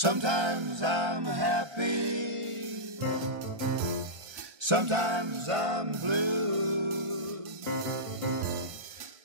Sometimes I'm happy, sometimes I'm blue.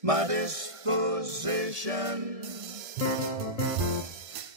My disposition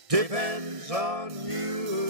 depends on you.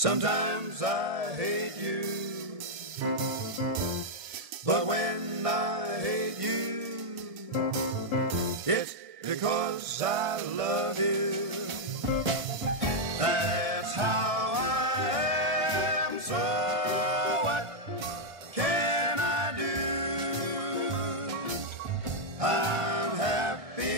Sometimes I hate you, but when I hate you, it's because I love you.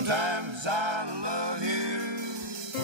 Sometimes I love you.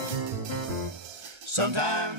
Sometimes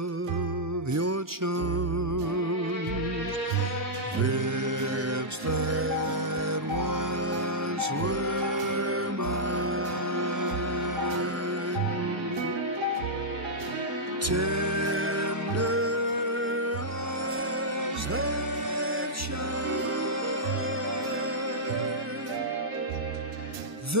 They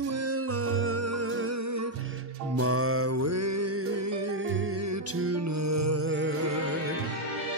will light my way tonight.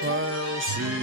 I'll see.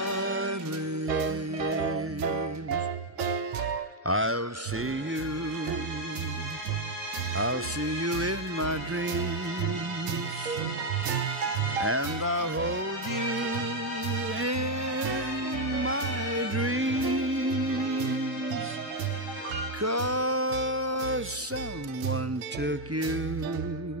you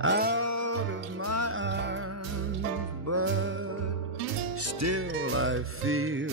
out of my arms, but still I feel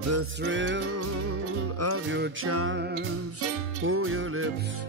the thrill of your charms. Oh, your lips,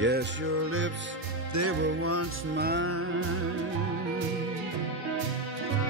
yes, your lips, they were once mine.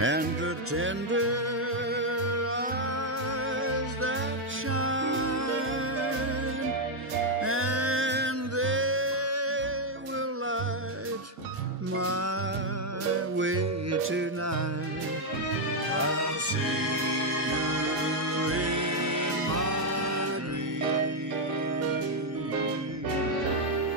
And the tender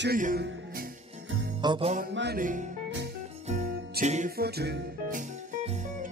Picture you upon my knee, tea for two,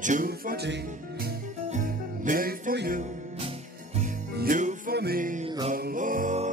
two for tea, me for you, you for me alone.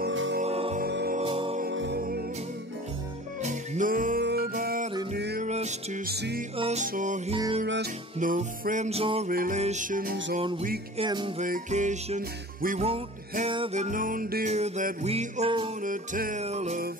Friends or relations on weekend vacation. We won't have it known, dear, that we own a telephone,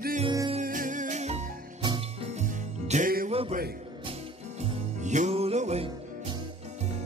dear. Day will break, you'll awake,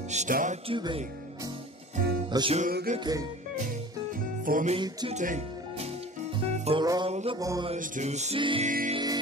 start to bake a sugar cake for me to take, for all the boys to see.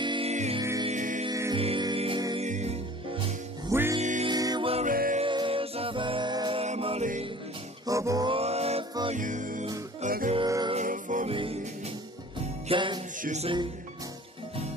We will raise a family, a boy for you, a girl for me. Can't you see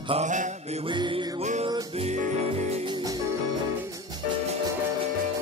how happy we would be?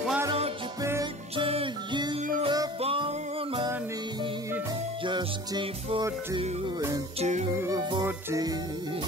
Why don't you picture you upon my knee? Just tea for two and two for tea.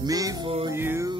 Me for you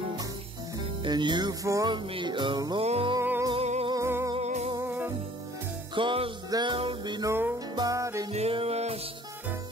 and you for me alone. Cause there'll be nobody near us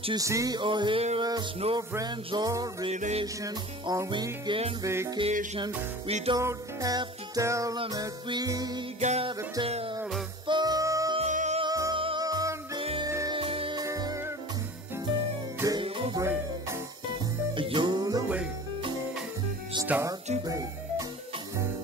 to see or hear us, no friends or relation on weekend vacation. We don't have to tell them if we got a telephone, dear. Day will break, you'll awake, start to bake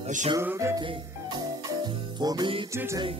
a sugar cake for me to take,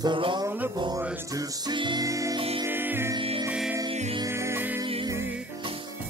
for all the boys to see.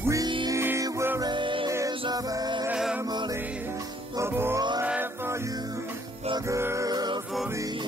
We will raise a family, a boy for you, a girl for me.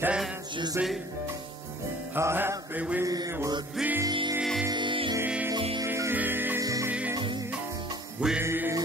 Can't you see how happy we would be? We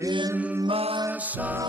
In my solitude,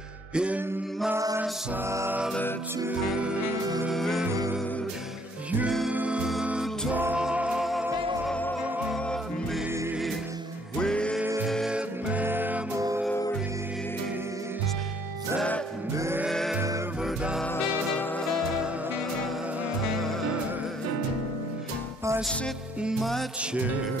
I sit in my chair,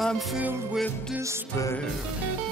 I'm filled with despair.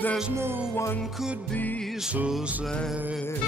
There's no one could be so sad.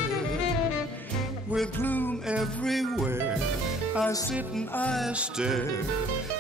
With gloom everywhere, I sit and I stare.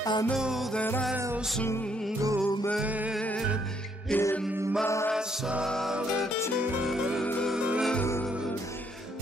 I know that I'll soon go mad in my solitude.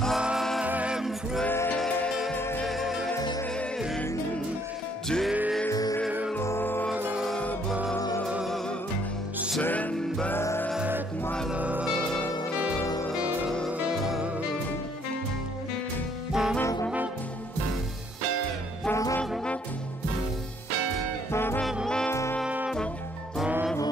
I'm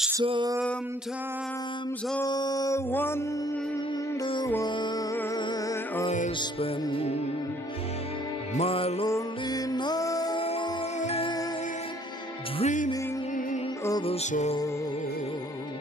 Sometimes I wonder why I spend my lonely night dreaming of a song.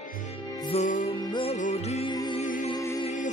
The melody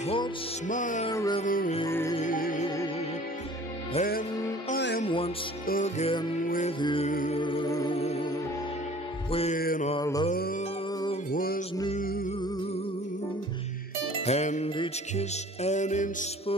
haunts my reverie, and I am once again with you when each kiss an inspiration.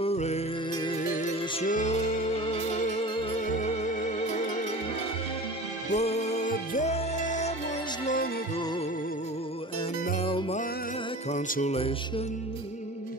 But that was long ago, and now my consolation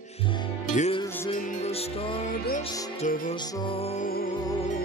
is in the stardust of a song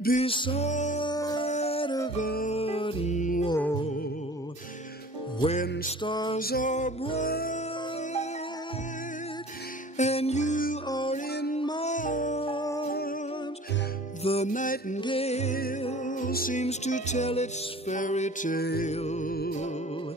beside a garden wall when stars are bright nightingale seems to tell its fairy tale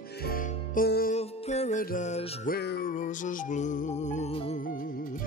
of paradise where roses bloom.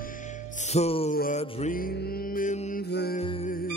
Though I dream in vain,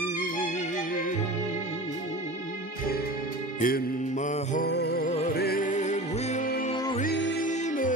in my heart it will remain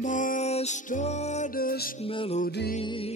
my stardust melody,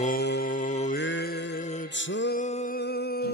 Oh, it's a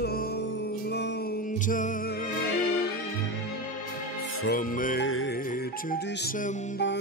long, long time from May to December,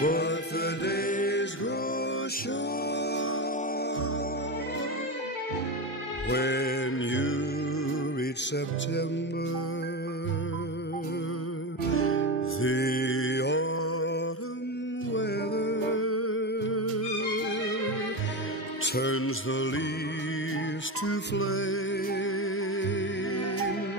but the days grow short when you reach September. Turns the leaves to flame.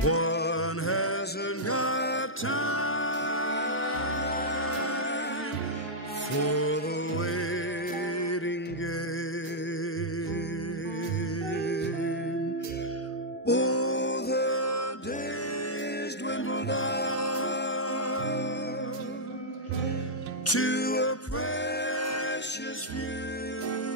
One hasn't got time for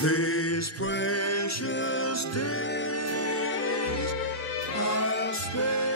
These precious days I'll spend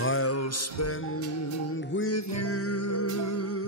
I'll spend with you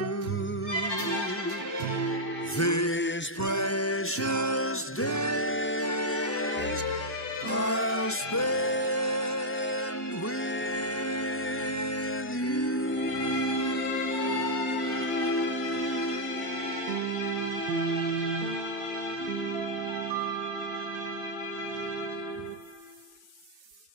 these precious days.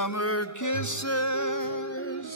Summer kisses,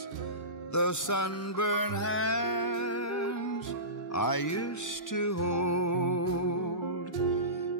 the sunburned hands I used to hold.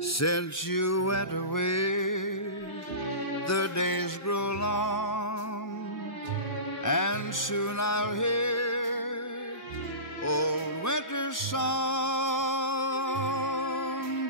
Since you went away, the days grow long, and soon I'll hear old winter's song.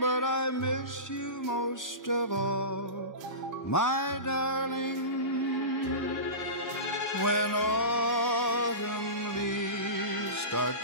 But I miss you most of all, my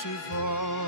leaves start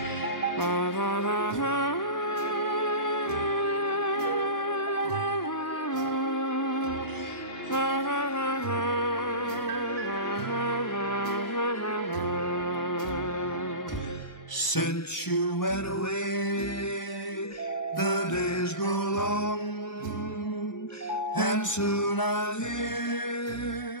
Since you went away, the days grow long, and soon I'll hear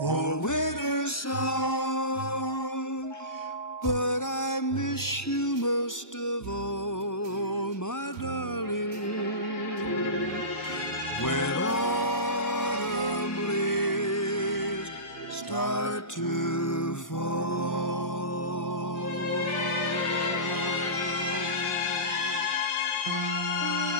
winter's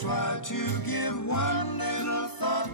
try to give one little thought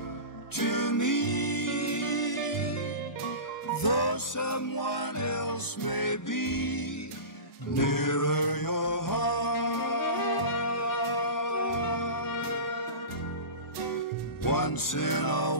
to me? Though someone else may be nearer your heart. Once in a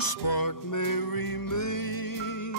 spark may remain.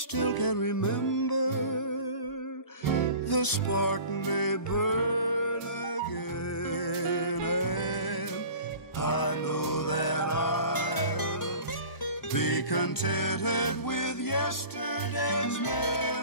Still can remember, the spark may burn again. And I know that I'll be contented with yesterday's memory,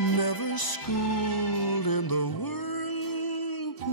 never schooled in the whirlpool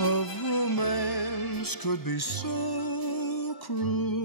of romance, could be so cruel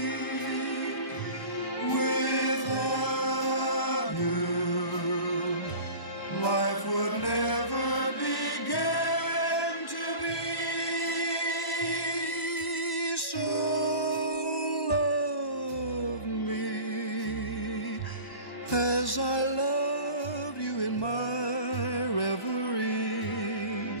as I loved you in my reverie.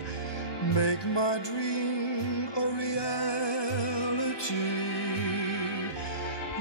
Make my dream a reality.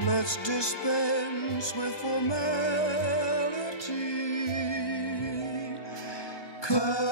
Let's dispense with formality. Me.